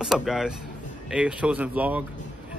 What's up, guys? A Chosen Vlog.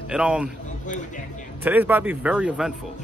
And um, today's about to be very eventful.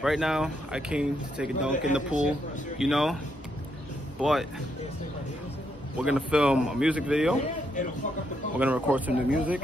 Right now, I came to take a dunk in the pool, you know, but we're gonna film a music video. We're gonna record some new music,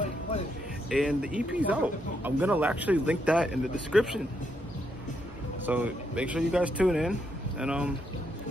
and the EP's out. I'm gonna actually link that in the description. So make sure you guys tune in, and um,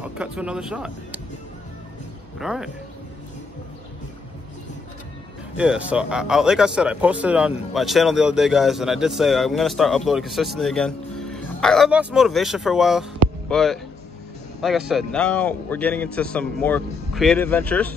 I'll cut to another shot. All right. Yeah, so I, I, like I said, I posted on my channel the other day, guys, and I did say I'm gonna start uploading consistently again. I, I lost motivation for a while, but like I said, now we're getting into some more creative ventures,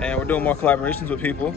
and we're doing more collaborations with people.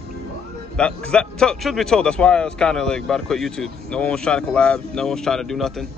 That, cause that, truth be told, that's why I was kind of like about to quit YouTube. No one was trying to collab, no one was trying to do nothing.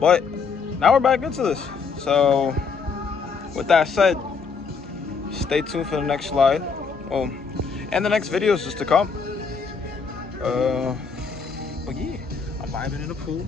But now we're back into this. So, with that said, stay tuned for the next slide. Oh and the next videos is just to come. Uh, but yeah, I'm vibing in the pool.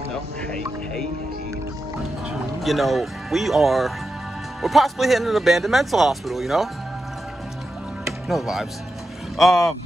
You know, hey, hey, hey. You know, we are, we're possibly hitting an abandoned mental hospital, you know? You know the vibes. Um,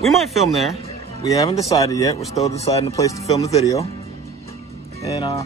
we might film there. We haven't decided yet. We're still deciding the place to film the video. And, uh,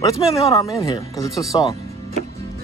but it's mainly on our man here, because it's a song.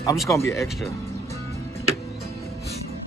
I'm just gonna be an extra.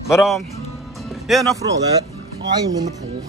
But, um, yeah, enough with all that. I am in the pool.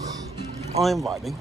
I am vibing.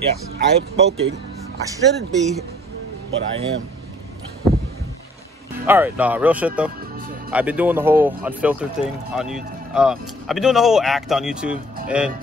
Yes, I am smoking. I shouldn't be, but I am. All right, nah, real shit though. I've been doing the whole unfiltered thing on YouTube. Uh, I've been doing the whole act on YouTube, and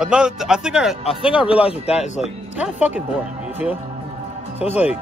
another. Th I think I, I think I realized with that is like kind of fucking boring. You feel? So it's like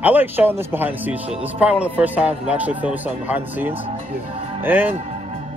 I like showing this behind the scenes shit. This is probably one of the first times we've actually filmed something behind the scenes. Yeah. And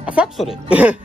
I fucks with it.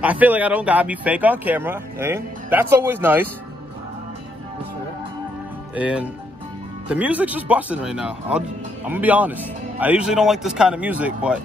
I feel like I don't gotta be fake on camera. And that's always nice. And the music's just busting right now. i am gonna be honest. I usually don't like this kind of music, but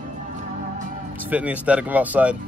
it's fitting the aesthetic of outside.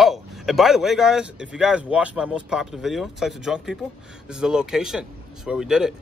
Oh, And by the way, guys, if you guys watched my most popular video, Types of Drunk People, this is the location. Is where we did it.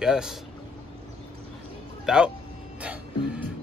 Yes. That,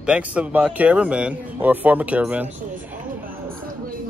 thanks to my cameraman, or former cameraman,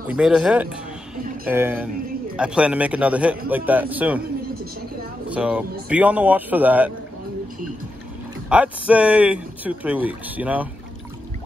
we made a hit. And I plan to make another hit like that soon. So be on the watch for that. I'd say two, three weeks, you know?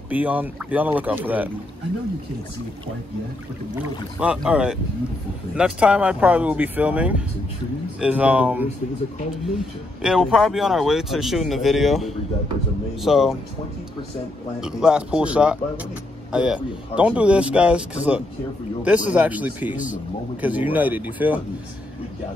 Be on be on the lookout for that. I know you can't see it quite yet, but the world is well, all right. Next time I probably will be filming is um yeah we'll probably be on our way to shooting the video. So last pool shot. Uh, yeah, don't do this, guys, because look, this is actually peace. Because united, you feel?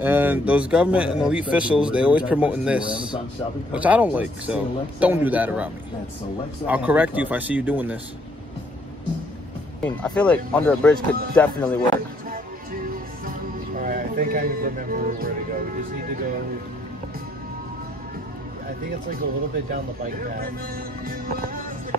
And those government and elite officials, they always promoting this, which I don't like. So don't do that around me. I'll correct you if I see you doing this. I feel like under a bridge could definitely work. Alright, I think I remember where to go. We just need to go. I think it's like a little bit down the bike path.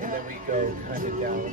And then we go kind of down.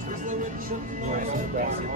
Nice grassy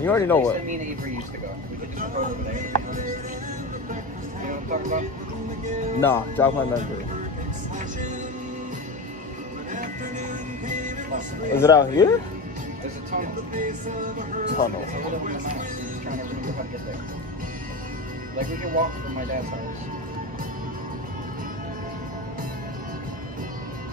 you already know what. Me and Avery used to go. We could just go over there. You know what I'm talking about? Nah, jog my memory. Is it out here? There's a tunnel. Tunnel. Like we can walk from my dad's house.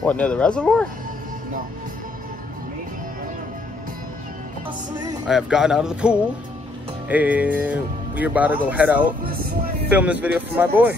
What, near the reservoir? No. I have gotten out of the pool and we're about to go head out, film this video for my boy.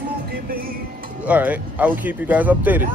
All right, I will keep you guys updated.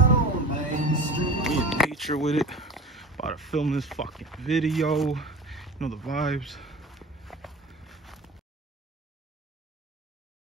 We in nature with it. About to film this fucking video. You know the vibes.